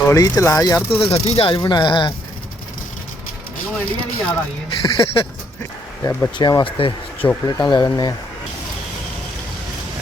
ਹੌਲੀ ਚਲਾ ਯਾਰ ਤੂੰ ਤਾਂ ਸੱਚੀ ਜਹਾਜ਼ ਬਣਾਇਆ ਹੈ। ਮੈਨੂੰ ਇੰਡੀਆ ਦੀ ਯਾਦ ਆ ਗਈ ਹੈ। ਤੇ ਬੱਚਿਆਂ ਵਾਸਤੇ ਚੋਕਲੇਟਾਂ ਲੈ ਲੈਣੇ ਆ।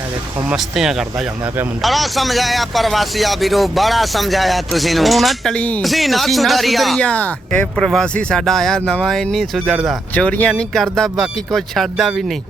ਇਹ ਦੇਖੋ ਮਸਤੀਆਂ ਕਰਦਾ ਜਾਂਦਾ ਪਿਆ ਮੁੰਡਾ। ਬੜਾ ਸਮਝਾਇਆ ਪ੍ਰਵਾਸੀਆ ਵੀਰੋ ਬੜਾ ਸਮਝਾਇਆ ਤੁਸੀਂ ਨੂੰ। ਨਾ ਟਲੀ। ਤੁਸੀਂ ਨਾ ਸੁਧਰਿਆ। ਸੁਧਰਿਆ। ਇਹ ਪ੍ਰਵਾਸੀ ਸਾਡਾ ਆਇਆ ਨਵਾਂ ਇਹ ਨਹੀਂ ਸੁਧਰਦਾ। ਚੋਰੀਆਂ ਨਹੀਂ ਕਰਦਾ ਬਾਕੀ ਕੁਝ ਛੱਡਦਾ ਵੀ ਨਹੀਂ।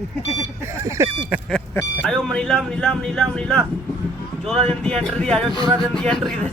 ਆਇਓ ਮਨੀਲਾ ਮਨੀਲਾ ਮਨੀਲਾ ਮਨੀਲਾ। ਚੋਰਾ ਦਿਨ ਦੀ ਐਂਟਰੀ ਦੀ ਆਇਓ ਚੋਰਾ ਦਿਨ ਦੀ ਐਂਟਰੀ ਦੇ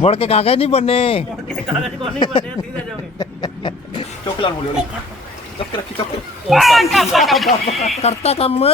ਮੁੜ ਕੇ ਕਾਗਜ਼ ਨਹੀਂ ਬੰਨੇ ਮੁੜ ਕੇ ਕਾਗਜ਼ ਕੋਈ ਨਹੀਂ ਬੰਨੇ ਰਹਿ ਜਾਓਗੇ। ਚੋਕਲੇਟ ਹੌਲੀ ਹੌਲੀ। ਚੱਕ ਰੱਖੀ ਚੱਕ ਕਰਤਾ ਕੰਮ।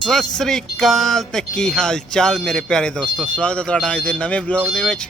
ਸਤਿ ਸ੍ਰੀ ਅਕਾਲ ਤੇ ਕੀ ਹਾਲ ਚਾਲ ਮੇਰੇ ਪਿਆਰੇ ਦੋਸਤੋ? ਸਵਾਗਤ ਹੈ ਤੁਹਾਡਾ ਅੱਜ ਦੇ ਨਵੇਂ ਵਲੌਗ ਦੇ ਵਿੱਚ।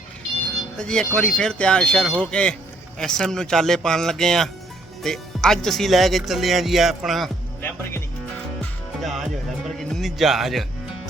ਤੇ ਜੀ ਇੱਕ ਵਾਰੀ ਫਿਰ ਤਿਆਰ ਸ਼ਰ ਹੋ ਕੇ ਐਸਐਮ ਨੂੰ ਚਾਲੇ ਪਾਣ ਲੱਗੇ ਆ ਅੱਜ ਅਸੀਂ ਲੈ ਕੇ ਚੱਲੇ ਆ ਜੀ ਆਪਣਾ ਲੈਂਬਰਗਿਨੀ ਜਹਾਜ਼ ਲੈਂਬਰਗਿਨੀ ਨਹੀਂ ਜਹਾਜ਼।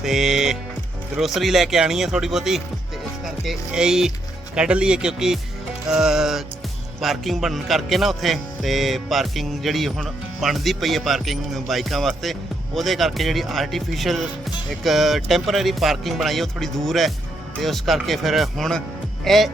ਤੇ ਗਰੋਸਰੀ ਲੈ ਕੇ ਆਣੀ ਹੈ ਥੋੜੀ ਬਹੁਤੀ। ਤੇ ਇਸ ਕਰਕੇ ਇਹ ਕੱਢ ਲਈਏ ਕਿਉਂਕਿ ਪਾਰਕਿੰਗ ਬਣਨ ਕਰਕੇ ਨਾ ਉੱਥੇ। ਤੇ ਪਾਰਕਿੰਗ ਜਿਹੜੀ ਹੁਣ ਬਣਦੀ ਪਈ ਹੈ ਪਾਰਕਿੰਗ ਬਾਈਕਾਂ ਵਾਸਤੇ ਉਹਦੇ ਕਰਕੇ ਜਿਹੜੀ ਆਰਟੀਫੀਸ਼ੀਅਲ ਇੱਕ ਟੈਂਪਰੇਰੀ ਪਾਰਕਿੰਗ ਬਣਾਈ ਉਹ ਥੋੜੀ ਦੂਰ ਹੈ। ਤੇ ਉਸ ਕਰਕੇ ਫਿਰ ਹੁਣ ਇਹ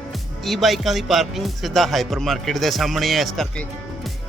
ਈ ਬਾਈਕਾਂ ਦੀ ਪਾਰਕਿੰਗ ਸਿੱਧਾ ਹਾਈਪਰ ਮਾਰਕੀਟ ਦੇ ਸਾਹਮਣੇ ਹੈ। ਇਸ ਕਰਕੇ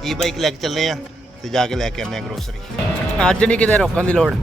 ਈ ਬਾਈਕ ਲੈ ਕੇ ਚੱਲੇ ਆ? ਤੇ ਜਾ ਕੇ ਲੈ ਕੇ ਆਉਂਦੇ ਆ ਗਰੋਸਰੀ ਅੱਜ ਨਹੀਂ ਕਿਤੇ ਰੋਕਣ ਦੀ ਲੋੜ।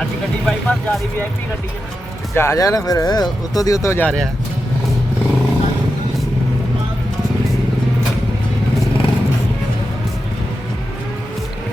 ਅੱਜ ਗੱਡੀ ਬਾਈਪਾਸ ਜਾ ਰਹੀ ਵੀਆਈਪੀ ਗੱਡੀ। ਹੈ ਜਾ ਜਾ ਨਾ ਫਿਰ ਉਤੋਂ ਦੀ ਉਤੋਂ ਜਾ ਰਿਹਾ।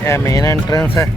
ਇਹ ਮੇਨ ਐਂਟਰੈਂਸ ਹੈ।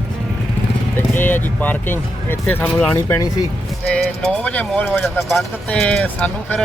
ਤੇ ਇਹ ਹੈ ਜੀ ਪਾਰਕਿੰਗ ਇੱਥੇ ਸਾਨੂੰ ਲਾਣੀ ਪੈਣੀ ਸੀ। ਤੇ 9 ਵਜੇ ਮੋਲ ਹੋ ਜਾਂਦਾ ਬੰਦ ਤੇ ਸਾਨੂੰ ਫਿਰ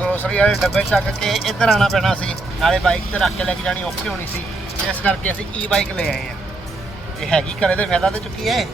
ਗਰੋਸਰੀ ਵਾਲੇ ਡੱਬੇ ਚੱਕ ਕੇ ਇੱਧਰ ਆਣਾ ਪੈਣਾ ਸੀ। ਨਾਲੇ ਬਾਈਕ ਤੇ ਰੱਖ ਕੇ ਲੈ ਕੇ ਜਾਣੀ ਔਖੀ ਹੋਣੀ ਸੀ। ਇਸ ਕਰਕੇ ਅਸੀਂ ਈ ਬਾਈਕ ਲੈ ਆਏ ਆ। ਇਹ ਹੈਗੀ ਕਰੇ ਤੇ ਫਾਇਦਾ ਤੇ ਚੁੱਕੀ ਹੈ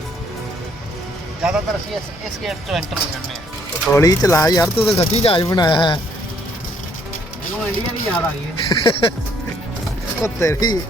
ਜ਼ਿਆਦਾਤਰ ਅਸੀਂ ਇਸ ਇਸ ਗੇਟ ਤੋਂ ਐਂਟਰ ਹੋ ਜਾਂਦੇ ਆ। ਹੌਲੀ ਚਲਾ ਯਾਰ ਤੂੰ ਤਾਂ ਸੱਚੀ ਜਹਾਜ਼ ਬਣਾਇਆ ਹੈ। ਮੈਨੂੰ ਇੰਡੀਆ ਦੀ ਯਾਦ ਆ ਗਈ ਹੈ। ਉਹ ਤੇਰੀ।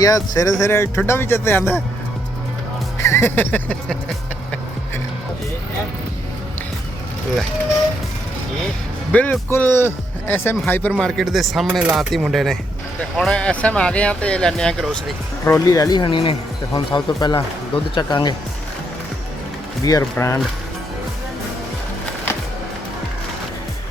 ਇੰਡੀਆ ਸਿਰੇ ਸਿਰੇ ਠੁੱਡਾ ਵੀ ਚੱਤੇ ਆਂਦਾ। ਬਿਲਕੁਲ ਐਸਐਮ ਹਾਈਪਰ ਮਾਰਕੀਟ ਦੇ ਸਾਹਮਣੇ ਲਾਤੀ ਮੁੰਡੇ ਨੇ। ਤੇ ਹੁਣ ਐਸਐਮ ਆ ਗਏ ਆ ਤੇ ਲੈਣੇ ਆ ਗਰੋਸਰੀ ਟਰੋਲੀ ਲੈ ਲਈ ਹਣੀ ਨੇ ਤੇ ਹੁਣ ਸਭ ਤੋਂ ਪਹਿਲਾਂ ਦੁੱਧ ਚੱਕਾਂਗੇ। ਬੀਅਰ ਬ੍ਰਾਂਡ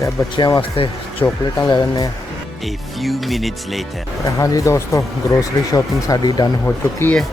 ਤੇ ਬੱਚਿਆਂ ਵਾਸਤੇ ਚੋਕਲੇਟਾਂ ਲੈ ਲੈਣੇ ਆ। A few minutes later. ਹਾਂਜੀ ਦੋਸਤੋ ਗਰੋਸਰੀ ਸ਼ਾਪਿੰਗ ਸਾਡੀ ਡਨ ਹੋ ਚੁੱਕੀ ਹੈ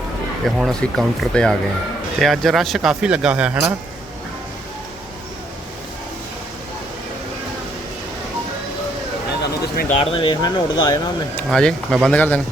ਤੇ ਹੁਣ ਅਸੀਂ ਕਾਊਂਟਰ ਤੇ ਆ ਗਏ ਹਾਂ। ਤੇ ਅੱਜ ਰਸ਼ ਕਾਫੀ ਲੱਗਾ ਹੋਇਆ ਹੈ ਨਾ ਮੈਂ ਤੁਹਾਨੂੰ ਕਿਸੇ ਨੇ ਗਾਰਡ ਨੇ ਵੇਖਣਾ ਨਾ ਉੱਡਦਾ ਆ ਜਾਣਾ ਉਹਨੇ। ਆ ਜੇ ਮੈਂ ਬੰਦ ਕਰ ਦੇਣਾ।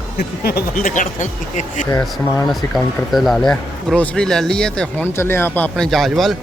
ਬੰਦ ਕਰ ਦੇਣਗੇ ਤੇ ਸਮਾਨ ਅਸੀਂ ਕਾਊਂਟਰ ਤੇ ਲਾ ਲਿਆ। ਗਰੋਸਰੀ ਲੈ ਲਈ ਹੈ ਤੇ ਹੁਣ ਚੱਲੇ ਹਾਂ ਆਪਾਂ ਆਪਣੇ ਜਹਾਜ਼ ਵੱਲ।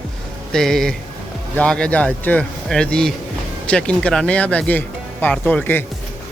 ਤੇ ਜਾ ਕੇ ਜਹਾਜ਼ 'ਚ ਇਹਦੀ ਚੈਕਿੰਗ ਕਰਾਣੇ ਆ ਬੈਗੇ ਭਾਰ ਤੋਲ ਕੇ।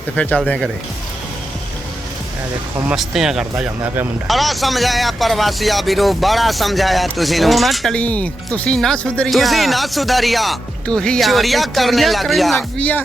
ਤੇ ਫਿਰ ਚੱਲਦੇ ਹਾਂ ਘਰੇ। ਇਹ ਦੇਖੋ ਮਸਤੀਆਂ ਕਰਦਾ ਜਾਂਦਾ ਪਿਆ ਮੁੰਡਾ। ਬੜਾ ਸਮਝਾਇਆ ਪ੍ਰਵਾਸੀਆ ਵੀਰੋ ਬੜਾ ਸਮਝਾਇਆ ਤੁਸੀਂ ਤੂੰ ਨੂੰ। ਨਾ ਟਲੀ ਤੁਸੀਂ ਨਾ ਸੁਧਰਿਆ। ਤੁਸੀਂ ਨਾ ਸੁਧਰਿਆ। ਤੂੰ ਹੀ ਆ ਕੇ ਚੋਰੀਆਂ ਕਰਨੇ ਚੋਰੀਆਂ ਲੱਗ ਕਰਨ ਗਿਆ। ਪਿਆ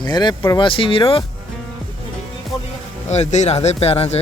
ਮੇਰੇ ਪ੍ਰਵਾਸੀ ਵੀਰੋ ਉਹ ਇੱਦਾਂ ਹੀ ਰੱਖਦੇ ਪੈਰਾਂ 'ਚ।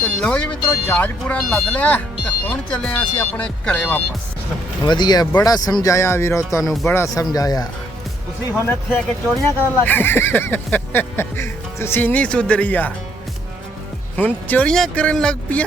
ਤੇ ਲੋ ਜੀ ਮਿੱਤਰੋ ਜਹਾਜ਼ ਪੂਰਾ ਲੱਦ ਲਿਆ ਤੇ ਹੁਣ ਚੱਲੇ ਆ ਅਸੀਂ ਆਪਣੇ ਘਰੇ ਵਾਪਸ। ਵਧੀਆ ਬੜਾ ਸਮਝਾਇਆ ਵੀਰੋ ਤੁਹਾਨੂੰ ਬੜਾ ਸਮਝਾਇਆ। ਤੁਸੀਂ ਹੁਣ ਇੱਥੇ ਆ ਕੇ ਚੋਰੀਆਂ ਕਰਨ ਲੱਗ ਗਏ। ਤੁਸੀਂ ਨਹੀਂ ਸੁਧਰਿਆ। ਹੁਣ ਚੋਰੀਆਂ ਕਰਨ ਲੱਗ ਪਿਆ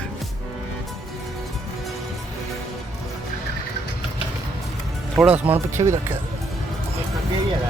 ਥੋੜਾ ਸਮਾਨ ਪਿੱਛੇ ਵੀ ਰੱਖਿਆ। ਇੱਕ ਅੱਗੇ ਵੀ ਹੈਗਾ।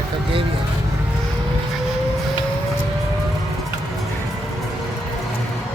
ਇੱਕ ਅੱਗੇ ਵੀ ਹੈ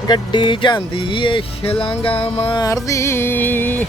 ਗੱਡੀ ਜਾਂਦੀ ਏ ਛਲਾਂਗਾ ਮਾਰਦੀ।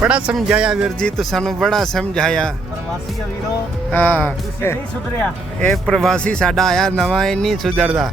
ਬੜਾ ਸਮਝਾਇਆ ਵੀਰ ਜੀ ਤੂੰ ਸਾਨੂੰ ਬੜਾ ਸਮਝਾਇਆ। ਪ੍ਰਵਾਸੀ ਆ ਵੀਰੋ। ਹਾਂ ਤੁਸੀਂ ਨਹੀਂ ਸੁਧਰਿਆ। ਇਹ ਪ੍ਰਵਾਸੀ ਸਾਡਾ ਆਇਆ ਨਵਾਂ ਇਹ ਨਹੀਂ ਸੁਧਰਦਾ।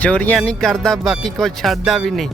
ਚੋਰੀਆਂ ਨਹੀਂ ਕਰਦਾ ਬਾਕੀ ਕੁਝ ਛੱਡਦਾ ਵੀ ਨਹੀਂ।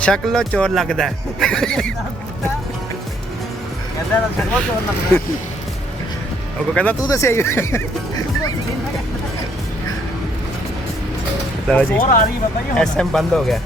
ਸ਼ਕਲੋਂ ਚੋਰ ਲੱਗਦਾ। ਕਹਿੰਦਾ ਤਾਂ ਸਰਵੋ ਚੋਰ ਲੱਗਦਾ। ਉਹ ਕੋ ਕਹਿੰਦਾ ਤੂੰ ਦੱਸਿਆ ਹੀ। ਲਓ ਜੀ। ਹੋਰ ਆ ਰਹੀ ਬਾਬਾ ਜੀ ਐਸਐਮ ਬੰਦ ਹੋ ਗਿਆ।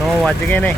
9 ਵੱਜ ਗਏ ਨੇ।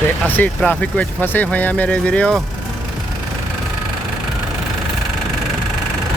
ਤੇ ਅਸੀਂ ਟ੍ਰੈਫਿਕ ਵਿੱਚ ਫਸੇ ਹੋਏ ਆ ਮੇਰੇ ਵੀਰਿਓ।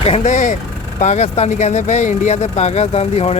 ਕਹਿੰਦੇ ਪਾਕਿਸਤਾਨੀ ਕਹਿੰਦੇ ਪਏ ਇੰਡੀਆ ਤੇ ਪਾਕਿਸਤਾਨ ਦੀ ਹੁਣ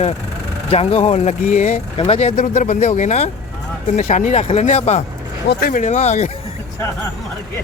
ਜੰਗ ਹੋਣ ਲੱਗੀ ਏ। ਕਹਿੰਦਾ ਜੇ ਇੱਧਰ ਉੱਧਰ ਬੰਦੇ ਹੋ ਗਏ ਨਾ ਤੇ ਨਿਸ਼ਾਨੀ ਰੱਖ ਲੈਨੇ ਆਪਾਂ। ਉੱਥੇ ਮਿਲਣਾ ਆ ਕੇ। ਮਰ ਗਏ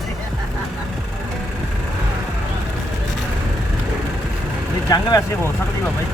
ਇਹ ਜੰਗ ਵੈਸੇ ਹੋ ਸਕਦੀ ਬਾਬਾ ਜੀ।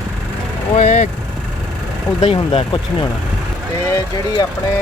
ਓਏ ਉਦਾਂ ਹੀ ਹੁੰਦਾ ਕੁਝ ਨਹੀਂ ਹੋਣਾ। ਤੇ ਜਿਹੜੀ ਆਪਣੇ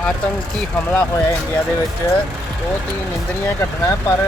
ਆਤੰਕੀ ਹਮਲਾ ਹੋਇਆ ਇੰਡੀਆ ਦੇ ਵਿੱਚ ਬਹੁਤ ਹੀ ਨਿੰਦਨੀय ਘਟਨਾ ਪਰ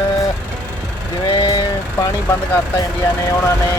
ਜਿਵੇਂ ਪਾਣੀ ਬੰਦ ਕਰਤਾ ਇੰਡੀਆ ਨੇ, ਉਹਨਾਂ ਨੇ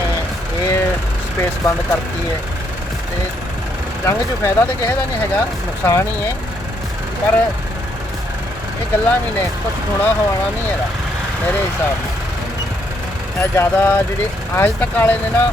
ਇਹ ਸਪੇਸ ਬੰਦ ਕਰਤੀ ਹੈ ਤੇ ਜੰਗ 'ਚ ਫਾਇਦਾ ਤੇ ਕਿਸੇ ਦਾ ਨਹੀਂ ਹੈਗਾ, ਨੁਕਸਾਨ ਹੀ ਹੈ ਪਰ ਇਹ ਗੱਲਾਂ ਵੀ ਨੇ ਕੁਝ ਹੋਣਾ ਹੋਣਾ ਨਹੀਂ ਹੈਗਾ, ਮੇਰੇ ਹਿਸਾਬ ਨਾਲ। ਇਹ ਜ਼ਿਆਦਾ ਜਿਹੜੇ ਅੱਜ ਤੱਕ ਵਾਲੇ ਨੇ ਨਾ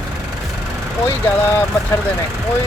ਕੋਈ ਜ਼ਿਆਦਾ ਮੱਛਰ ਦੇ ਨੇ ਕੋਈ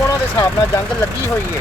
ਉਹਨਾਂ ਦੇ ਹਿਸਾਬ ਨਾਲ ਜੰਗ ਲੱਗੀ ਹੋਈ ਏ।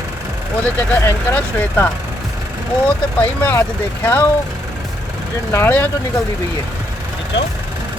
ਉਹਦੇ 'ਚ ਇੱਕ ਐਂਕਰ ਆ ਸ਼ਵੇਤਾ। ਉਹ ਤੇ ਭਾਈ ਮੈਂ ਅੱਜ ਦੇਖਿਆ ਉਹ ਜੇ ਨਾਲਿਆਂ 'ਚੋਂ ਨਿਕਲਦੀ ਪਈ ਏ। ਕਿਚੋ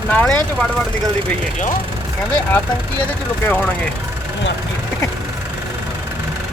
ਨਾਲਿਆਂ 'ਚ ਵੜ ਵੜ ਨਿਕਲਦੀ ਪਈ ਏ। ਕਿਉਂ? ਕਹਿੰਦੇ ਆਤੰਕੀ ਇਹਦੇ 'ਚ ਲੁਕੇ ਹੋਣਗੇ।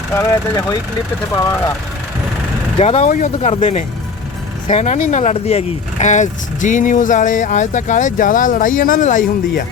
ਪਰ ਇਹਦੇ 'ਚ ਹੋਈ ਕਲਿੱਪ ਇੱਥੇ ਪਾਵਾਂਗਾ। ਜ਼ਿਆਦਾ ਉਹ ਯੁੱਧ ਕਰਦੇ ਨੇ। ਸੈਨਾ ਨਹੀਂ ਨਾ ਲੜਦੀ ਹੈਗੀ। ਜੀ ਨਿਊਜ਼ ਵਾਲੇ ਅੱਜ ਤੱਕ ਵਾਲੇ ਜ਼ਿਆਦਾ ਲੜਾਈ ਇਹਨਾਂ ਨੇ ਲਾਈ ਹੁੰਦੀ ਆ।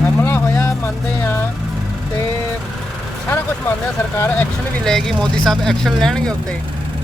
ਹਮਲਾ। ਮੰਨਦੇ ਆ ਤੇ ਸਾਰਾ ਕੁਝ ਮੰਨਦੇ ਆ, ਸਰਕਾਰ ਐਕਸ਼ਨ ਵੀ ਲਏਗੀ, ਮੋਦੀ ਸਾਹਿਬ ਐਕਸ਼ਨ ਲੈਣਗੇ ਉੱਤੇ।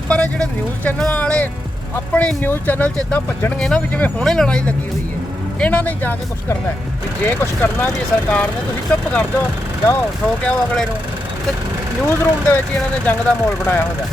ਪਰ ਇਹ ਜਿਹੜੇ ਨਿਊਜ਼ ਚੈਨਲ ਵਾਲੇ, ਆਪਣੇ ਨਿਊਜ਼ ਚੈਨਲ 'ਚ ਇਦਾਂ ਭੱਜਣਗੇ ਨਾ ਵੀ ਜਿਵੇਂ ਹੁਣੇ ਲੜਾਈ ਲੱਗੀ ਹੋਈ ਹੈ। ਇਹਨਾਂ ਨੇ ਜਾ ਕੇ ਕੁਝ ਕਰਨਾ ਹੈ। ਵੀ ਜੇ ਕੁਝ ਕਰਨਾ ਵੀ ਸਰਕਾਰ ਨੇ, ਤੁਸੀਂ ਚੁੱਪ ਕਰ ਦਿਓ ਜਾਓ, ਸੋ ਕੇ ਆਓ ਅਗਲੇ ਨੂੰ। ਤੇ ਨਿਊਜ਼ ਰੂਮ ਦੇ ਵਿੱਚ ਇਹਨਾਂ ਨੇ ਜੰਗ ਦਾ ਮਾਹੌਲ ਬਣਾਇਆ ਹੋਇਆ।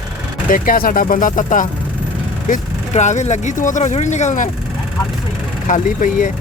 ਦੇਖਿਆ ਸਾਡਾ ਬੰਦਾ ਤੱਤਾ, ਵੀ ਟਰਾਵੇ ਲੱਗੀ ਤੂੰ ਉਧਰੋਂ ਜੁੜੀ ਨਿਕਲਣਾ। ਖਾਲੀ ਪਈ ਹੈ।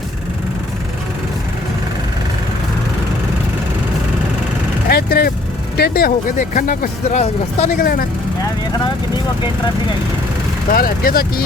ਇਹ ਤੇਰੇ ਟੇਢੇ ਹੋ ਕੇ ਦੇਖਣ ਨਾਲ ਤੇਰਾ ਰਸਤਾ ਨਿਕਲਿਆ ਨਾ ਮੈਂ ਵੇਖਣਾ ਵੀ ਕਿੰਨੀ ਕੁ ਅੱਗੇ ਟ੍ਰੈਫਿਕ ਹੈਗੀ। ਹੈ ਸਰ ਅੱਗੇ ਤਾਂ ਕੀ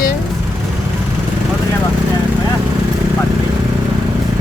ਉਹਦੇ ਲਿਆ ਬਸ ਮੈਂ ਭੱਜ ਗਈ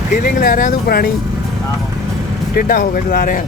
ਫੀਲਿੰਗ ਲੈ ਰਿਹਾ ਤੂੰ ਪੁਰਾਣੀ। ਆਹੋ। ਟੇਢਾ ਹੋ ਕੇ ਚਲਾ ਰਿਹਾ।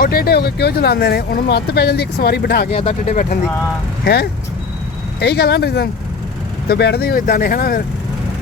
ਉਹ ਟੇਢੇ ਹੋ ਕੇ ਕਿਉਂ ਚਲਾਉਂਦੇ ਨੇ? ਉਹਨਾਂ ਨੂੰ ਹੱਥ ਪੈ ਜਾਂਦੀ ਇੱਕ ਸਵਾਰੀ ਬਿਠਾ ਕੇ ਏਦਾਂ ਟੇਢੇ ਬੈਠਣ ਦੀ। ਹਾਂ। ਹੈ? ਇਹੀ ਗੱਲ ਆ ਰੀਜ਼ਨ ਤੇ ਬੈਠਦੇ ਹੋ ਇਦਾਂ ਨੇ ਹਨਾ ਫਿਰ?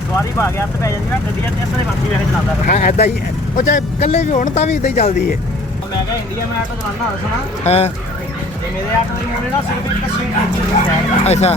ਸਵਾਰੀ ਪਾ ਗਿਆ ਤੇ ਪੈ ਜਾਂਦੀ ਨਾ ਗੱਡੀਆਂ ਤੇ ਅਸਲੇ ਬਾਕੀ ਵੇਖ ਚਲਾਉਂਦਾ ਫਿਰ। ਹਾਂ ਐਦਾਂ ਹੀ। ਉਹ ਚਾਹੇ ਇਕੱਲੇ ਵੀ ਹੋਣ ਤਾਂ ਵੀ ਇਦਾਂ ਹੀ ਚੱਲਦੀ ਏ। ਮੈਂ ਕਿਹਾ ਇੰਡੀਆ ਮੈਂ ਆਟੋ ਚਲਾਉਣਾ ਹੋਵੇ ਸੁਣਾ। ਹਾਂ। ਤੇ ਮੇਰੇ ਆਟੋ ਦੀ ਮੋਨੇ ਨਾ ਸਿਰਫ ਇੱਕ ਸੀਟ ਵਿੱਚ ਹੈ। ਅੱਛਾ।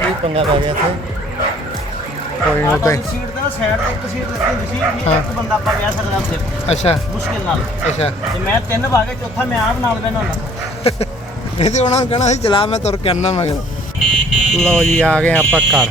ਇਹ ਪੰਗਾ ਪੈ ਗਿਆ ਇੱਥੇ? ਕੋਈ ਨਹੀਂ ਉੱਤੇ ਦੀ ਸੀਟ ਤੇ ਨਾ ਸਾਈਡ ਤੇ ਇੱਕ ਸੀਟ ਲੱਗੀ ਹੁੰਦੀ ਸੀ ਵੀ। ਇੱਕ ਬੰਦਾ ਆਪਾਂ ਬਹਿ ਸਕਦਾ ਅੱਛਾ। ਮੁਸ਼ਕਿਲ ਨਾਲ। ਅੱਛਾ। ਤੇ ਮੈਂ ਤਿੰਨ ਭਾਗੇ ਚੌਥਾ ਮੈਂ ਆਪ ਨਾਲ ਬੈਣਾ ਹੁੰਦਾ। ਇਹ ਤੇ ਉਹਨਾਂ ਨੂੰ ਕਹਿਣਾ ਸੀ ਚਲਾ ਮੈਂ ਤੁਰ ਕੇ ਮਗਰ ਲਓ ਜੀ ਆ ਗਏ ਆਪਾਂ ਘਰ।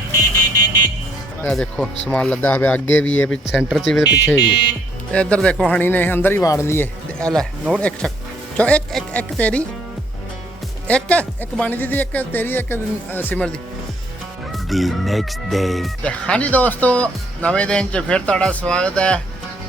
ਇਹ ਦੇਖੋ ਸਮਾਨ ਲੱਦਾ ਹੋਇਆ ਅੱਗੇ ਵੀ ਹੈ ਸੈਂਟਰ 'ਚ ਵੀ ਤੇ ਪਿੱਛੇ ਵੀ। ਤੇ ਇੱਧਰ ਦੇਖੋ ਹਣੀ ਨੇ ਅੰਦਰ ਹੀ ਵਾੜ ਲਈ ਇਹ ਲੈ ਨੋਟ ਇੱਕ ਚੱਕ। ਚੋ ਇੱਕ ਇੱਕ ਇੱਕ ਤੇਰੀ। ਇੱਕ ਇੱਕ ਬਾਣੀ ਦੀ ਦੀ ਇੱਕ ਤੇਰੀ ਇੱਕ ਸਿਮਰ ਦੀ। The next day. ਤੇ ਹਾਂਜੀ ਦੋਸਤੋ ਨਵੇਂ ਦਿਨ 'ਚ ਫਿਰ ਤੁਹਾਡਾ ਸਵਾਗਤ ਹੈ।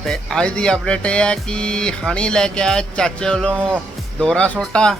ਤੇ ਅੱਜ ਦੀ ਅਪਡੇਟ ਇਹ ਹੈ ਕਿ ਹਣੀ ਲੈ ਕੇ ਆਇਆ ਚਾਚੇ ਵੱਲੋਂ ਦੋਰਾ ਸੋਟਾ।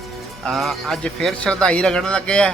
ਅੱਜ ਫਿਰ ਸ਼ਰਧਾਈ ਰਗੜਨ ਲੱਗੇ ਆ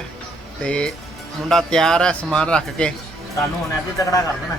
ਤੇ ਮੁੰਡਾ ਤਿਆਰ ਹੈ ਸਮਾਨ ਰੱਖ ਕੇ। ਤੁਹਾਨੂੰ ਹੁਣ ਐਦੀ ਤਕੜਾ ਕਰ ਦੇਣਾ।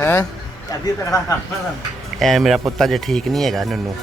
ਹੈ? ਐਦੀ ਤਕੜਾ ਕਰ ਦੇਣਾ ਤੁਹਾਨੂੰ ਐ ਮੇਰਾ ਪੁੱਤ ਜੇ ਠੀਕ ਨਹੀਂ ਹੈਗਾ ਨੰਨੂ।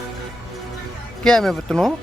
ਕਿਹਾ ਮੇਰੇ ਪੁੱਤ ਨੂੰ?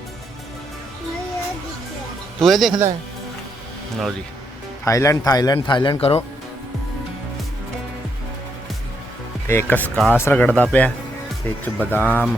ਤੂੰ ਇਹ ਦੇਖਦਾ ਹੈ? ਲਓ ਜੀ। ਥਾਈਲੈਂਡ ਥਾਈਲੈਂਡ ਥਾਈਲੈਂਡ ਕਰੋ। ਤੇ ਕਸਕਾਸ ਰਗੜਦਾ ਪਿਆ। ਤੇ ਚ ਬਦਾਮ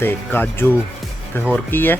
ਤੇ ਕਾਜੂ ਤੇ ਹੋਰ ਕੀ ਹੈ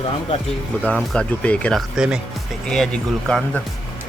ਗ੍ਰਾਮ ਕਾਜੀ। ਬਦਾਮ ਕਾਜੂ ਪੇ ਕੇ ਰੱਖਦੇ ਨੇ। ਤੇ ਇਹ ਹੈ ਜੀ ਗੁਲਕੰਦ।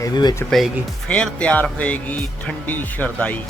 ਇਹ ਵੀ ਵਿੱਚ ਪਏਗੀ। ਫਿਰ ਤਿਆਰ ਹੋਏਗੀ ਠੰਡੀ ਸ਼ਰਦਾਈ।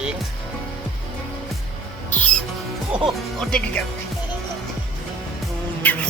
ਇੱਕ। ਉਹ ਉਹ ਡਿੱਗ ਗਿਆ।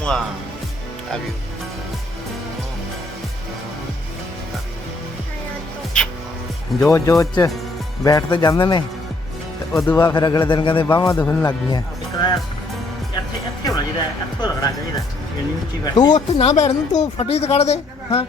ਵਾਹ ਅਭੀ ਜੋ ਜੋ ਚ ਬੈਠ ਤੇ ਜਾਂਦੇ ਨੇ ਤੇ ਉਦੋਂ ਬਾਅਦ ਫਿਰ ਅਗਲੇ ਦਿਨ ਕਹਿੰਦੇ ਬਾਹਾਂ ਦੁਖਣ ਲੱਗ ਗਈਆਂ। ਇੱਥੇ ਇੱਥੇ ਹੋਣਾ ਚਾਹੀਦਾ ਇੱਥੋਂ ਰਗੜਾ ਚਾਹੀਦਾ। ਤੂੰ ਉੱਥੇ ਨਾ ਬੈਠ ਨੂੰ ਤੂੰ ਫੱਟੀ ਤੇ ਕੱਢ ਦੇ। ਹਾਂ।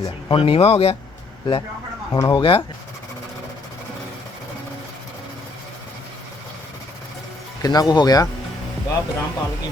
ਲੈ ਹੁਣ ਨੀਵਾ ਹੋ ਗਿਆ। ਲੈ ਹੁਣ ਹੋ ਗਿਆ। ਕਿੰਨਾ ਕੁ ਹੋ ਗਿਆ? ਵਾਹ ਬਦਾਮ ਪਾ ਲਗੇ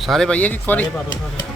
ਸਾਰੇ ਭਾਈਏ ਕਿ ਸੌਰੀ ਪਾ ਦੋ ਸਾਰੇ।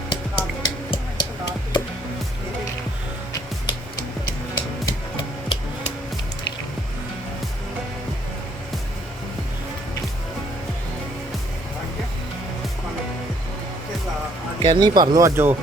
ਕੈਨੀ ਭਰ ਲਓ ਅੱਜ ਉਹ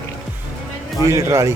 20 ਲੀਟਰ ਵਾਲੀ।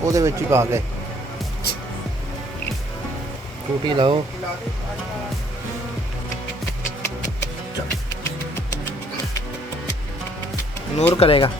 ਉਹਦੇ ਵਿੱਚ ਹੀ ਪਾ ਕੇ। ਟੂਟੀ ਲਾਓ। ਨੂਰ ਕਰੇਗਾ।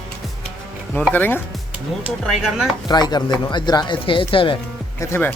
ਨੂਰ ਕरेगा ਨੂੰ ਤੂੰ ਟਰਾਈ ਕਰਨਾ। ਟਰਾਈ ਕਰਨ ਦੇ ਨੂੰ। ਇੱਧਰ ਆ ਇੱਥੇ ਇੱਥੇ ਬੈਠ ਇੱਥੇ ਬੈਠ।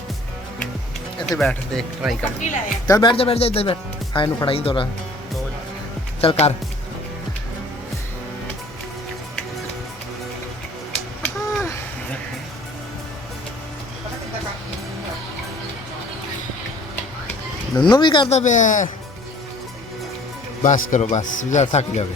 ਇੱਥੇ ਬੈਠ ਦੇਖ ਟਰਾਈ ਕਰ। ਚੱਲ ਬੈਠ ਜਾ ਬੈਠ ਜਾ ਇੱਧਰ ਬੈਠ। ਹਾਂ ਇਹਨੂੰ ਫੜਾਈ ਲੋ ਚੱਲ ਕਰ। ਨੰਨੂ ਵੀ ਕਰਦਾ ਪਿਆ ਹੈ। ਬਸ ਕਰੋ ਬਸ। ਵੀ ਥੱਕ ਜਾਵੇ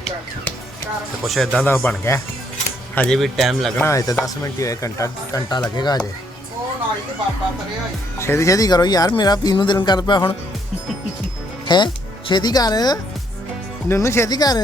ਤੇ ਕੁਛ ਇਦਾਂ ਦਾ ਬਣ ਗਿਆ। ਹਜੇ ਵੀ ਟਾਈਮ ਲੱਗਣਾ ਹੈ ਤੇ 10 ਮਿੰਟ ਹੀ ਹੋਏ ਘੰਟਾ ਘੰਟਾ ਲੱਗੇਗਾ ਹਜੇ। ਛੇਤੀ ਛੇਤੀ ਕਰੋ ਯਾਰ ਮੇਰਾ ਪੀਣ ਨੂੰ ਦਿਲ ਕਰ ਪਿਆ ਹੁਣ। ਹੈ? ਛੇਤੀ ਕਰ। ਨੁੰਨੂ ਛੇਤੀ ਕਰ।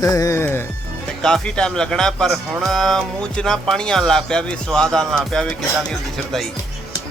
ਤੇ ਕਾਫੀ ਟਾਈਮ ਲੱਗਣਾ ਪਰ ਹੁਣ ਮੂੰਹ 'ਚ ਨਾ ਪਾਣੀ ਆਣ ਲੱਗ ਪਿਆ ਵੀ ਸਵਾਦ ਆਣ ਲੱਗ ਪਿਆ ਵੀ ਕਿੱਦਾਂ ਦੀ ਹੁੰਦੀ ਸਰਦਾਈ।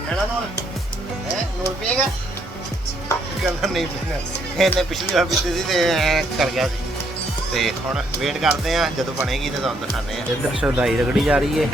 ਹੈਨਾ ਨੋਰ? ਹੈ? ਨੋਰ ਪੀਏਗਾ? ਕਹਿੰਦਾ ਨਹੀਂ ਪੀਣਾ ਇਹਨੇ ਪਿਛਲੀ ਵਾਰ ਪੀਤੀ ਸੀ ਤੇ ਐਂ ਕਰ ਗਿਆ ਸੀ। ਤੇ ਹੁਣ ਵੇਟ ਕਰਦੇ ਆ ਜਦੋਂ ਬਣੇਗੀ ਤੇ ਤੁਹਾਨੂੰ ਦਿਖਾਣੇ ਆ ਇੱਧਰ ਸਰਦਾਈ ਰਗੜੀ ਜਾ ਰਹੀ ਹੈ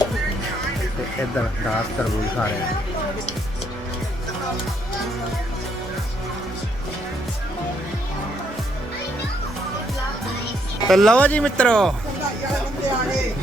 ਤੇ ਇੱਧਰ ਦਾਸ ਤਰਬੂਜ ਖਾ ਰਹੇ। ਤੇ ਲਓ ਜੀ ਮਿੱਤਰੋ,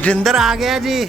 ਜਿੰਦਰ ਆ ਗਿਆ ਜੀ,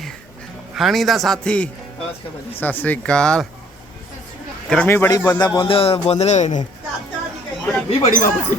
ਹਾਣੀ ਦਾ ਸਾਥੀ। ਸਤਿ ਸ੍ਰੀ ਅਕਾਲ। ਗਰਮੀ ਬੜੀ, ਬੰਦਾ ਬੋਂਦੇ ਬੋਂਦਲੇ ਹੋਏ ਨੇ। ਵੀ ਬੜੀ ਬਾਬੂ।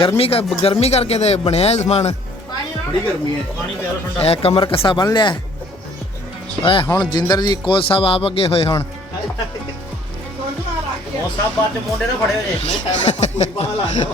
ਗਰਮੀ ਕਰ ਗਰਮੀ ਕਰਕੇ ਤੇ ਬਣਿਆ ਇਹ ਸਮਾਨ। ਬੜੀ ਗਰਮੀ ਹੈ। ਪਾਣੀ ਪਿਆ ਲਓ ਠੰਡਾ ਇਹ ਕਮਰ ਕੱਸਾ ਬਣ ਲਿਆ। ਓਏ ਹੁਣ ਜਿੰਦਰ ਜੀ ਕੋਚ ਸਾਹਿਬ ਆਪ ਅੱਗੇ ਹੋਏ ਹੁਣ। ਉਹ ਸਭ ਬਾਅਦ ਚ ਮੁੰਡੇ ਨੇ ਫੜੇ ਹੋਏ ਜੇ। ਪੂਰੀ ਬਾਹ ਲਾ ਲਿਆ।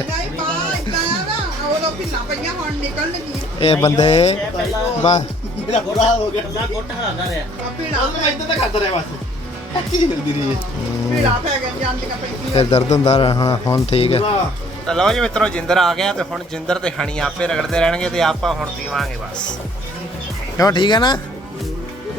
ਨਹੀਂ ਪਾ ਇਦਾਂ ਨਾ ਉਹ ਲੋ ਪਿੰਨਾ ਪਈਆਂ ਹੁਣ ਨਿਕਲਣਗੀਆਂ ਇਹ ਬੰਦੇ ਬਾ ਮੇਰਾ ਬੁਰਾ ਹੋ ਗਿਆ। ਗੁੱਟ ਖਾਂਦਾ ਰਿਹਾ। ਆ ਪੀੜਾ ਚੱਲ ਮੈਂ ਇੱਦਾਂ ਤਾਂ ਕਰਦਾ ਰਿਹਾ ਬਸ। ਰਹੀ ਫਿਰ ਦਰਦ ਹੁੰਦਾ ਹਾਂ ਹੁਣ ਠੀਕ ਹੈ। ਤਾਂ ਲਓ ਜੀ ਮਿੱਤਰੋ ਜਿੰਦਰ ਆ ਗਿਆ ਤੇ ਹੁਣ ਜਿੰਦਰ ਤੇ ਹਣੀ ਆਪੇ ਰਗੜਦੇ ਰਹਿਣਗੇ ਤੇ ਆਪਾਂ ਹੁਣ ਪੀਵਾਂਗੇ ਬਸ। ਕਿਉਂ ਠੀਕ ਹੈ ਨਾ?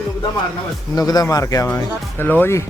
ਨੁਕਦਾ ਮਾਰਨਾ ਬਸ ਨੁਕਦਾ ਮਾਰ ਕੇ ਆਵਾਂਗੇ। ਤੇ ਲਓ ਜੀ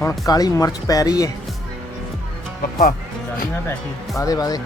ਹੁਣ ਕਾਲੀ ਮਿਰਚ ਪੈ ਰਹੀ ਹੈ। ਪੱਪਾ ਚਾਲੀ ਨਾ ਪੈਸੇ ਵਾਦੇ ਵਾਦੇ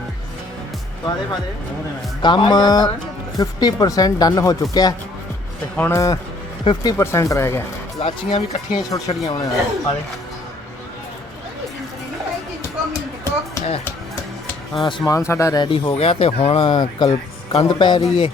ਵਾਦੇ ਵਾਦੇ ਕੰਮ 50% ਡਨ ਹੋ ਚੁੱਕਿਆ ਤੇ ਹੁਣ 50% ਰਹਿ ਗਿਆ। ਲਾਚੀਆਂ ਵੀ ਇਕੱਠੀਆਂ ਛੋਟ ਛੜੀਆਂ ਹੋਣੇ ਵਾਲੇ ਹਾਂ ਸਮਾਨ ਸਾਡਾ ਰੈਡੀ ਹੋ ਗਿਆ ਤੇ ਹੁਣ ਕਲ ਕੰਧ ਪੈ ਰਹੀ ਏ।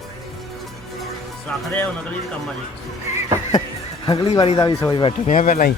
ਆ ਉਹ ਨਕਲੀ ਦੇ ਕੰਮ ਆ ਜੀ। ਅਗਲੀ ਵਾਰੀ ਦਾ ਵੀ ਸੋਚ ਬੈਠੇ ਨੇ ਪਹਿਲਾਂ ਹੀ।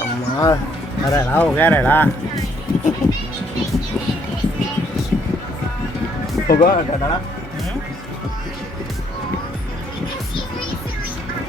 ਕਮਾਲ ਰੈਲਾ ਹੋ ਗਿਆ ਰੈਲਾ। ਹੋਗਾ ਡਾਡਾ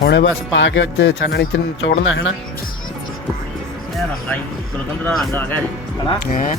ਹੁਣੇ ਬਸ ਪਾ ਕੇ ਉੱਤੇ ਛਾਨਣੀ ਚ ਚੋੜਨਾ ਹੈ ਨਾ? ਇਹ ਰੰਗਾਈ ਗੁਲਕੰਦ ਦਾ ਰੰਗ ਆ ਗਿਆ ਜੀ। ਹਨਾ? ਹੈ?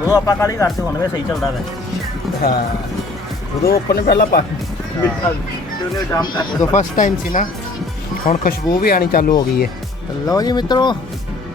ਉਹ ਆਪਾਂ ਕਾਲੀ ਕਰਤੇ ਹੁਣ ਵੀ ਸਹੀ ਚੱਲਦਾ ਵੇ। ਹਾਂ। ਉਦੋਂ ਉੱਪਰ ਨੇ ਪਹਿਲਾਂ ਪਾ ਮਿੱਠਾ ਤੇ ਉਹਨੇ ਜਾਮ ਕਰ ਉਦੋਂ ਫਸਟ ਟਾਈਮ ਸੀ ਨਾ। ਹੁਣ ਖੁਸ਼ਬੂ ਵੀ ਆਣੀ ਚਾਲੂ ਹੋ ਗਈ ਹੈ ਲਓ ਜੀ ਮਿੱਤਰੋ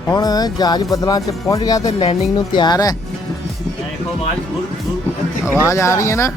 ਹੁਣ ਜਹਾਜ਼ ਬਦਲਾਂ ਚ ਪਹੁੰਚ ਗਿਆ ਤੇ ਲੈਂਡਿੰਗ ਨੂੰ ਤਿਆਰ ਹੈ। ਆਵਾਜ਼ ਆ ਰਹੀ ਹੈ ਨਾ?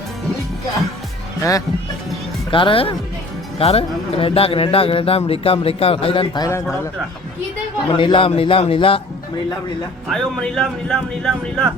ਹੈ? ਕਰ। ਕਰ। Canada Canada Canada America America Thailand Thailand Thailand. Manila Manila Manila. ਮਰੀਲਾ ਮਰੀਲਾ ਆਇਓ ਮਨੀਲਾ ਮਨੀਲਾ ਮਨੀਲਾ ਮਨੀਲਾ।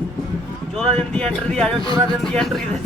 14 ਦਿਨ ਦੀ ਐਂਟਰੀ ਦੀ ਆਇਓ 14 ਦਿਨ ਦੀ ਐਂਟਰੀ ਦੇ।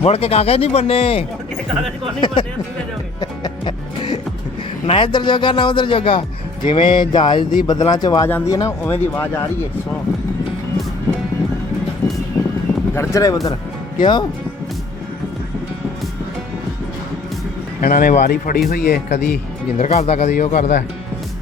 ਮੁੜ ਕੇ ਕਾਗਜ਼ ਨਹੀਂ ਬੰਨੇ ਮੁੜ ਕੇ ਕਾਗਜ਼ ਕੋਈ ਨਹੀਂ ਬੰਦੇ ਅਸੀਂ ਲੈ ਜਾਓਗੇ ਨਾ ਇੱਧਰ ਜੋਗਾ ਨਾ ਉਧਰ ਜੋਗਾ। ਜਿਵੇਂ ਜਹਾਜ਼ ਦੀ ਬਦਲਾਂ ਚ ਆਵਾਜ਼ ਆਉਂਦੀ ਹੈ ਨਾ ਉਵੇਂ ਦੀ ਆਵਾਜ਼ ਆ ਰਹੀ ਹੈ ਸੁਣੋ। ਗਰਜ ਰਹੇ ਬਦਲ ਕਿਉਂ? ਇਹਨਾਂ ਨੇ ਵਾਰੀ ਫੜੀ ਹੋਈ ਹੈ ਕਦੀ ਜਿੰਦਰ ਕਰਦਾ ਕਦੀ ਉਹ ਕਰਦਾ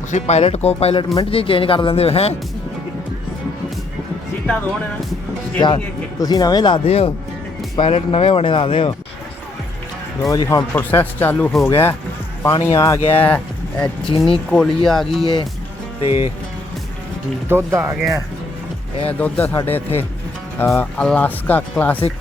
ਤੁਸੀਂ ਪਾਇਲਟ ਕੋ ਪਾਇਲਟ ਮਿੰਟ ਜੀ ਚੇਂਜ ਕਰ ਦਿੰਦੇ ਹੋ ਹੈ? ਸੀਟਾਂ ਦੋਣ ਨਾ। ਤੁਸੀਂ ਨਵੇਂ ਲਾਦੇ ਹੋ ਪਾਇਲਟ ਨਵੇਂ ਬਣੇ ਲਾਦੇ ਹੋ ਲੋ ਜੀ ਹੁਣ ਪ੍ਰੋਸੈਸ ਚਾਲੂ ਹੋ ਗਿਆ ਪਾਣੀ ਆ ਗਿਆ ਚੀਨੀ ਕੋਲੀ ਆ ਗਈ ਏ ਤੇ ਦੁੱਧ ਆ ਗਿਆ। ਇਹ ਦੁੱਧ ਹੈ ਸਾਡੇ ਇੱਥੇ ਅ, ਅਲਾਸਕਾ ਕਲਾਸਿਕ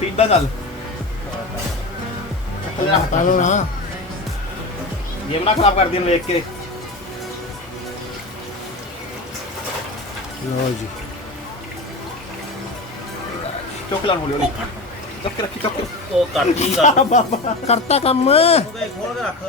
ਪੀਂਦਾ ਚੱਲ ਹਲੋ ਨਾ। ਜੇਬ ਨਾ ਖਰਾਬ ਕਰ ਦੇਣ ਵੇਖ ਕੇ। ਲੋ ਜੀ। ਚੁੱਕ ਲਾ ਹੌਲੀ ਹੌਲੀ। ਚੁੱਕ ਕੇ ਰੱਖੀ ਚੁੱਕ ਕੇ। ਉਹ ਕਰਦੀ ਗੱਲ। ਕਰਤਾ ਕੰਮ। ਉਹਦੇ ਖੋਲ ਕੇ ਰੱਖ।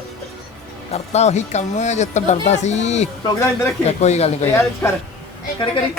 ਕਰਤਾ ਉਹੀ ਕੰਮ ਜਿੱਤ ਤੋਂ ਡਰਦਾ ਸੀ। ਜਾ ਇੰਦਰ ਰੱਖੀ। ਕੋਈ ਗੱਲ ਨਹੀਂ ਕੋਈ ਯਾਰ ਕਰ। ਕਰੀ ਕਰੀ।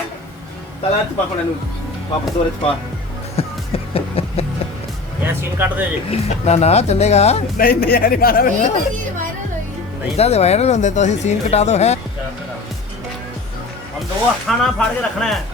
ਤਲਾ ਚ ਪਾ ਕੋਣ ਨੂੰ ਵਾਪਸ ਦੋਰੇ ਚ ਪਾ। ਇਹ ਸੀਨ ਕੱਟ ਦੇ ਜੀ। ਨੀ। ਨਾ ਚੱਲੇਗਾ। ਨਹੀਂ ਨਹੀਂ ਯਾਰ ਨਹੀਂ ਮਾਰਾ ਇਦਾਂ ਦੇ ਵਾਇਰਲ ਹੁੰਦੇ ਤਾਂ ਅਸੀਂ ਸੀਨ ਕਟਾ ਦੋ ਹੈ? ਹਮ ਦੋ ਹੱਥਾਂ ਨਾਲ ਫੜ ਕੇ ਰੱਖਣਾ ਹੈ।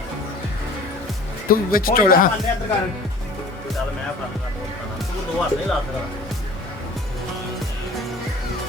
ਤੂੰ ਵਿੱਚ ਚੋਲਾ। ਹਾਂ ਚੱਲ ਮੈਂ ਫੜ ਲਾ ਦੋ ਖਾਣਾ ਤੂੰ ਦੋ ਹੱਥ ਨਹੀਂ ਲਾ ਸਕਦਾ।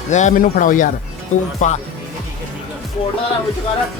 ਲੈ ਮੈਨੂੰ ਫੜਾਓ ਯਾਰ। ਤੂੰ ਪਾ। ਕੋੜਾ ਦਾ ਵਿੱਚ ਕਰ ਰੱਖ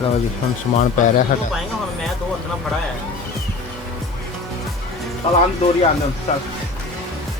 ਲਓ ਜੀ ਹੁਣ ਸਮਾਨ ਪੈ ਰਿਹਾ ਸਾਡਾ। ਪਾਏਗਾ ਹੁਣ ਮੈਂ ਦੋ ਹੱਥ ਨਾਲ ਫੜਾ ਹੈ।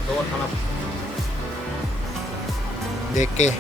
ਦੋ ਹੱਥ ਨਾਲ ਦੇਖ ਕੇ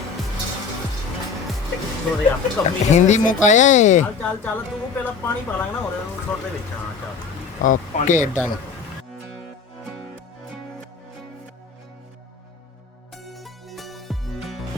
ਤੋਰੇ ਆਪੇ ਕੰਮੀ ਹੈ। ਹਿੰਦੀ ਮੁਕਾਇਆ ਏ ਚੱਲ ਚੱਲ ਚੱਲ ਤੂੰ ਪਹਿਲਾਂ ਪਾਣੀ ਪਾ ਲਾਂਗਾ ਨਾ ਹੋਰ ਇਹਨੂੰ ਛੋੜ ਦੇ ਵਿੱਚ ਹਾਂ ਚੱਲ ਓਕੇ ਡਨ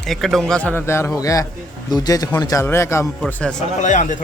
ਇੱਕ ਡੋਂਗਾ ਸਾਡਾ ਤਿਆਰ ਹੋ ਗਿਆ ਹੈ। ਦੂਜੇ ਚ ਹੁਣ ਚੱਲ ਰਿਹਾ ਕੰਮ ਪ੍ਰੋਸੈਸ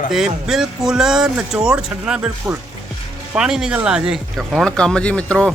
ਤੇ ਬਿਲਕੁਲ ਨਿਚੋੜ ਛੱਡਣਾ ਬਿਲਕੁਲ ਪਾਣੀ ਨਿਕਲਣਾ ਜੇ। ਤੇ ਹੁਣ ਕੰਮ ਜੀ ਮਿੱਤਰੋ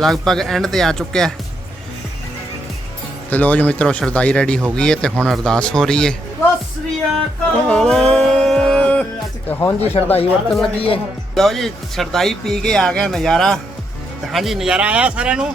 ਲਗਭਗ ਐਂਡ ਤੇ ਆ ਚੁੱਕਿਆ। ਤੇ ਲੋ ਜੀ ਮਿੱਤਰੋ ਸ਼ਰਦਾਈ ਰੈਡੀ ਹੋ ਗਈ ਹੈ ਤੇ ਹੁਣ ਅਰਦਾਸ ਹੋ ਰਹੀ ਹੈ। ਤੇ ਹੁਣ ਜੀ ਸ਼ਰਦਾਈ ਵਰਤਣ ਲੱਗੀ ਹੈ। ਲਓ ਜੀ ਸ਼ਰਦਾਈ ਪੀ ਕੇ ਆ ਗਿਆ ਨਜ਼ਾਰਾ। ਤੇ ਹਾਂਜੀ ਨਜ਼ਾਰਾ ਆਇਆ ਸਾਰਿਆਂ ਨੂੰ?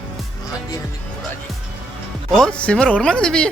ਹਾਂਜੀ ਹਾਂਜੀ ਪੂਰਾ ਜੀ। ਉਹ ਸਿਮਰ ਹੋਰ ਮੰਗਦੀ ਵੀ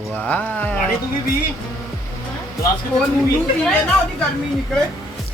ਵਾਹ। ਪਾਣੀ ਤੂੰ ਵੀ ਪੀ। ਗਲਾਸ ਕੇ ਤੂੰ ਵੀ ਪੀ? ਨਾ ਉਹਦੀ ਗਰਮੀ ਨਿਕਲੇ।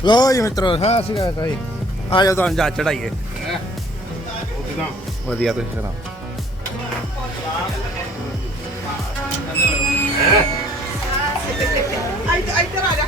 ਲਓ ਜੀ ਮਿੱਤਰੋ ਹਾਂ ਅਸੀਂ ਗਏ ਆ ਜਾਓ ਤੁਹਾਨੂੰ ਜਾ ਚੜਾਈਏ। ਵਧੀਆ ਤੁਸੀਂ ਸੁਣਾਓ। ਇੱਧਰ ਇੱਧਰ ਆ ਜਾ।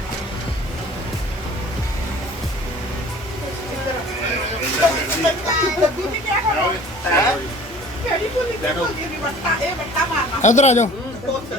ਇੱਧਰ ਆ ਜਾਓ।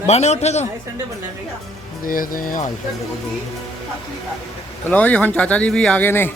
ਬਾਣੇ ਉੱਠੇ ਤਾਂ। ਸੰਡੇ ਬੰਨਾ ਹੈਗਾ ਦੇਖਦੇ ਹਾਂ ਆਜ ਚਲੋ ਜੀ ਹੁਣ ਚਾਚਾ ਜੀ ਵੀ ਆ ਗਏ ਨੇ।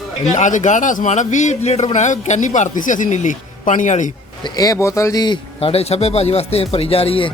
ਅੱਜ ਗਾੜਾ ਸਮਾਨ ਆ, 20 ਲੀਟਰ ਬਣਾਇਆ ਕੈਨੀ ਭਰਤੀ ਸੀ ਅਸੀਂ ਨੀਲੀ ਪਾਣੀ ਵਾਲੀ। ਤੇ ਇਹ ਬੋਤਲ ਜੀ ਸਾਡੇ ਛੱਬੇ ਭਾਜੀ ਵਾਸਤੇ ਭਰੀ ਜਾ ਰਹੀ ਹੈ।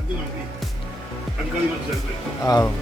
ਆਹੋ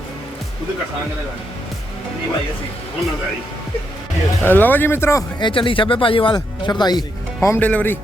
ਲਓ ਜੀ ਮਿੱਤਰੋ ਇਹ ਚੱਲੀ ਛੱਬੇ ਭਾਜੀ ਵੱਲ ਸ਼ਰਦਾਈ ਹੋਮ ਡਿਲੀਵਰੀ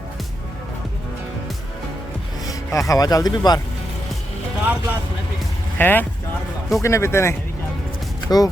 ਆ ਹਵਾ ਚੱਲਦੀ ਵੀ ਬਾਹਰ। ਚਾਰ ਗਲਾਸ ਮੈਂ ਪੀ ਹੈ? ਚਾਰ ਗਲਾਸ। ਤੂੰ ਕਿੰਨੇ ਪੀਤੇ ਨੇ? ਤੂੰ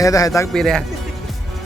ਇਹ ਤਾਂ ਹਜੇ ਤੱਕ ਪੀ ਰਿਹਾ।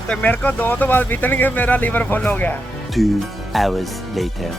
ਤੇ ਮੇਰੇ ਕੋਲ ਦੋ ਤੋਂ ਬਾਅਦ ਪੀਤਣਗੇ ਮੇਰਾ ਲੀਵਰ ਫੁੱਲ ਹੋ ਗਿਆ। Two hours later.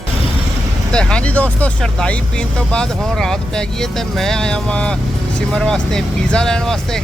ਤੇ ਹਾਂਜੀ ਦੋਸਤੋ ਸ਼ਰਦਾਈ ਪੀਣ ਤੋਂ ਬਾਅਦ ਹੁਣ ਰਾਤ ਪੈ ਗਈ ਹੈ ਤੇ ਮੈਂ ਆਇਆ ਵਾਂ ਸਿਮਰ ਵਾਸਤੇ ਪੀਜ਼ਾ ਲੈਣ ਵਾਸਤੇ।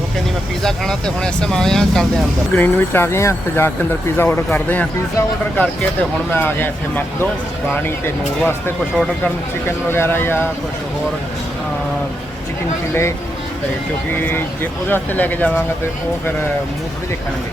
ਉਹ ਕਹਿੰਦੀ ਮੈਂ ਪੀਜ਼ਾ ਖਾਣਾ ਤੇ ਹੁਣ ਐਸਐਮ ਆਏ ਆ ਚੱਲਦੇ ਆ ਅੰਦਰ। ਗ੍ਰੀਨ ਵਿੱਚ ਆ ਗਏ ਆ ਤੇ ਜਾ ਕੇ ਅੰਦਰ ਪੀਜ਼ਾ ਆਰਡਰ ਕਰਦੇ ਆ ਪੀਜ਼ਾ ਆਰਡਰ ਕਰਕੇ ਤੇ ਹੁਣ ਮੈਂ ਆ ਗਿਆ ਇੱਥੇ ਮਕਦੋ ਬਾਣੀ ਤੇ ਨੂਰ ਵਾਸਤੇ ਕੁਝ ਆਰਡਰ ਕਰਨ ਚਿਕਨ ਵਗੈਰਾ ਜਾਂ ਕੁਝ ਹੋਰ ਚਿਕਨ ਫਿਲੇ ਤੇ ਕਿਉਂਕਿ ਜੇ ਉਹਦੇ ਵਾਸਤੇ ਲੈ ਕੇ ਜਾਵਾਂਗਾ ਤੇ ਉਹ ਫਿਰ ਮੂੰਹ ਵੀ ਦੇਖਣਗੇ।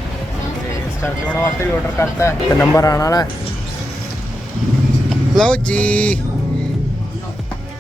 ਤੇ ਇਸ ਕਰਕੇ ਉਹਨਾਂ ਵਾਸਤੇ ਵੀ ਆਰਡਰ ਕਰਤਾ ਹੈ। ਤੇ ਨੰਬਰ ਆਉਣ ਵਾਲਾ ਹੈ। ਲਓ ਜੀ।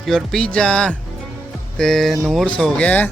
ਯੋਰ ਪੀਜ਼ਾ ਤੇ ਨੂਰ ਸੋ ਗਿਆ ਹੈ।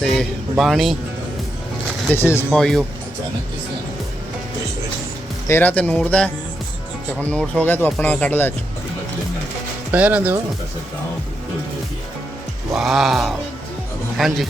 ਤੇ ਬਾਣੀ ਥਿਸ ਇਜ਼ ਫॉर ਯੂ ਤੇਰਾ ਤੇ ਨੂਰ ਦਾ ਹੈ। ਤੇ ਹੁਣ ਨੂਰ ਸੋ ਗਿਆ ਤੂੰ ਆਪਣਾ ਕੱਢ ਲੈ। ਚ ਪੈ ਰਹਿੰਦੇ ਹੋ। ਵਾਓ ਹਾਂਜੀ।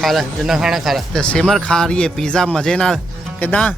ਖਾ ਲੈ ਜਿੰਨਾ ਖਾਣਾ ਖਾ ਲੈ। ਤੇ ਸਿਮਰ ਖਾ ਰਹੀ ਹੈ ਪੀਜ਼ਾ ਮਜ਼ੇ ਨਾਲ। ਕਿਦਾਂ?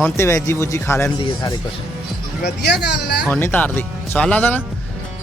ਹੁਣ ਤੇ ਵੈਜੀ ਵੂਜੀ ਖਾ ਲੈਂਦੀ ਹੈ ਸਾਰੇ ਕੁਝ ਵਧੀਆ ਗੱਲ ਹੈ ਹੁਣ ਨਹੀਂ ਤਾਰਦੀ। ਸਵਾਲ ਆਦਾ ਨਾ?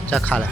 ਚਾ ਖਾ ਲੈ।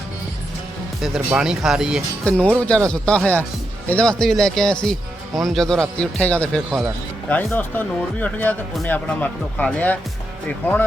ਤੇ ਇਧਰ ਬਾਣੀ ਖਾ ਰਹੀ ਹੈ ਤੇ ਨੂਰ ਵਿਚਾਰਾ ਸੁੱਤਾ ਹੋਇਆ। ਇਹਦੇ ਵਾਸਤੇ ਵੀ ਲੈ ਕੇ ਆਇਆ ਸੀ। ਹੁਣ ਜਦੋਂ ਰਾਤੀ ਉੱਠੇਗਾ ਤੇ ਫਿਰ ਖਵਾ ਦਾਂਗੇ ਹਾਂਜੀ ਦੋਸਤੋ ਨੂਰ ਵੀ ਉੱਠ ਗਿਆ ਤੇ ਉਹਨੇ ਆਪਣਾ ਮੱਕ ਖਾ ਲਿਆ। ਤੇ ਹੁਣ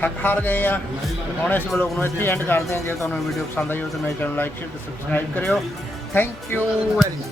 ਥੱਕ ਹਾਰ ਗਏ ਆ। ਹੁਣ ਇਸ ਵਲੋਗ ਨੂੰ ਇੱਥੇ ਐਂਡ ਕਰਦੇ ਹਾਂ। ਜੇ ਤੁਹਾਨੂੰ ਵੀਡੀਓ ਪਸੰਦ ਆਈ ਹੋ ਤਾਂ ਮੇਰੇ ਚੈਨਲ ਲਾਈਕ ਸ਼ੇਅਰ ਤੇ ਸਬਸਕ੍ਰਾਈਬ ਕਰਿਓ। Thank you very